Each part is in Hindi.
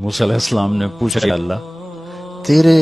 मूसलाम ने पूछा अल्लाह, तेरे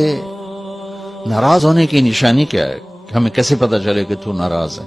नाराज़ होने की निशानी क्या है? हमें कैसे पता चले कि तू नाराज़ है?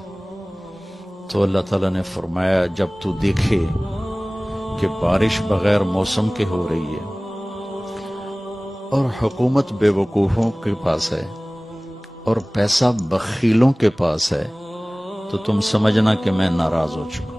तो अल्लाह ताला ने फरमाया, जब तू देखे कि बारिश बगैर मौसम के हो रही है और हुकूमत बेवकूफ़ों के पास है और पैसा बखीलों के पास है तो तुम समझना कि मैं नाराज़ हो चुका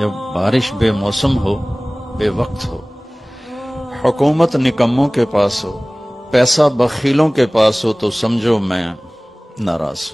जब बारिश बेमौसम हो, बेवक्त हो हुकूमत निकम्मों के पास हो, पैसा बखीलों के पास हो तो समझो मैं नाराज़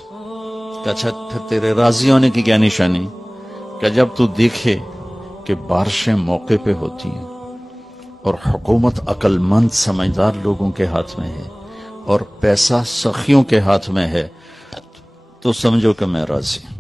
अच्छा फिर तेरे राज़ी होने की क्या निशानी? क्या जब तू देखे कि बारिशें मौके पे होती हैं, और हुकूमत अक्लमंद समझदार लोगों के हाथ में है, और पैसा सखियों के हाथ में है तो समझो कि मैं राज़ी हूँ।